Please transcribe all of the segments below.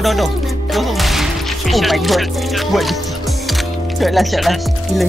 no, no. No. Oh my god. What? Shot last, shot last. Gila.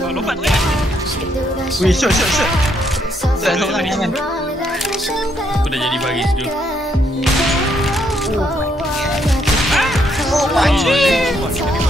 Oh, lompat tu kan? Wih, shot, shot, shot. Shot Sorry, seorang sorry. jangan. Aku dah jadi baris tu. Oh 心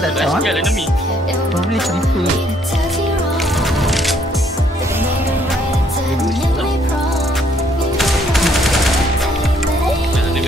that's on. Probably some food.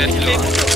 Very low.